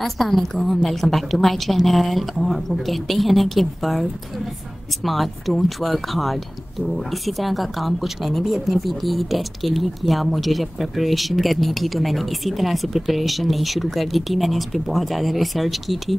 असलकुम welcome back to my channel और वो कहते हैं ना कि work smart don't work hard तो इसी तरह का काम कुछ मैंने भी अपने पीटी टेस्ट के लिए किया। मुझे जब प्रिपरेशन करनी थी तो मैंने इसी तरह से प्रिपरेशन नहीं शुरू कर दी थी। मैंने उस पर बहुत ज़्यादा रिसर्च की थी।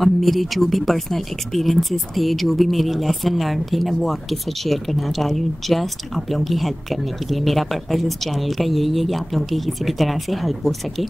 और मेरे जो भी पर्सनल एक्सपीरियंसेस थे, जो भी मेरी लेसन लर्न थे, मैं वो आपके साथ शेयर करना चाह रही हूँ जस्ट आप लोगों की हेल्प करने के लिए। मेरा पर्पज़ इस चैनल का यही है कि आप लोगों की किसी भी तरह से हेल्प हो सके,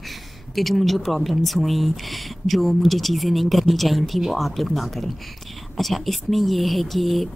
कि जो मुझे प्रॉब्लम्स हुई, जो मुझे चीज़ें नहीं करनी चाहिए थी, वो आप लोग ना करें। अच्छा इसमें ये है कि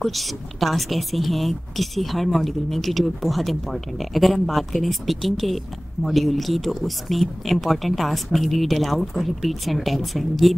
कुछ टास्क ऐसे हैं किसी हर मॉड्यूल में कि जो बहुत इंपॉर्टेंट है। अगर हम बात करें स्पीकिंग के मॉड्यूल की तो उसमें इंपॉर्टेंट टास्क में रीड अलाउड और रिपीट सेंटेंस है। ये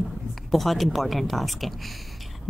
बहुत इंपॉर्टेंट टास्क है।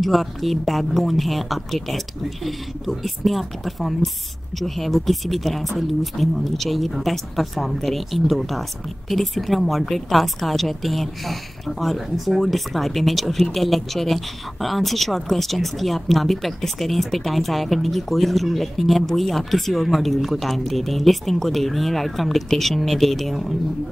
जो आपकी बैकबोन है, आपके टेस्ट की तो इसमें आपकी परफॉर्मेंस जो है, वो किसी भी तरह से लूज़ नहीं होनी चाहिए। बेस्ट परफॉर्म करें इन दो टास्क में। फिर इसी तरह मॉडरेट टास्क आ जाते हैं और वो डिस्क्राइब इमेज और रिटेल लेक्चर है और आंसर शॉर्ट क्वेश्चन की आप ना भी प्रैक्टिस करें। इस पर टाइम ज़ाया करने की कोई ज़रूरत नहीं है। वही आप किसी और मॉड्यूल को टाइम दे दें लिस्टिंग को दे दें राइट फ्रॉम डिक्टेशन में दे दें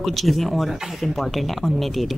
कुछ चीज़ें और बहुत इंपॉर्टेंट हैं, उनमें दे दें।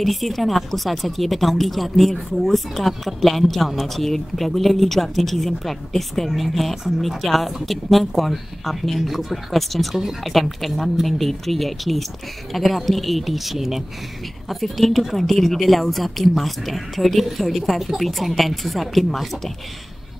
फिर इसी तरह मैं आपको साथ साथ ये बताऊँगी कि आपने रोज़ का आपका प्लान क्या होना चाहिए? रेगुलरली जो आपने चीज़ें प्रैक्टिस करनी है, उनमें क्या, कितना कौन आपने उनको क्वेश्चन को अटैम्प्ट करना मैंडेटरी है एटलीस्ट अगर आपने एट ईच लेना है। अब fifteen to twenty read alouds आपके मस्ट हैं। Thirty thirty five repeat sentences आपके मस्ट हैं।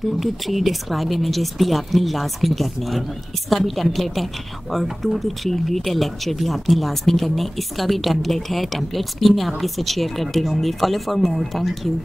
Two to three describe images भी आपने लाजमी करने हैं। इसका भी टेम्पलेट है और two to three detail lecture भी आपने लाजमी करने हैं। इसका भी टेम्पलेट है। टेम्पलेट्स भी मैं आपके साथ शेयर करती रहूँगी। Follow for more thank you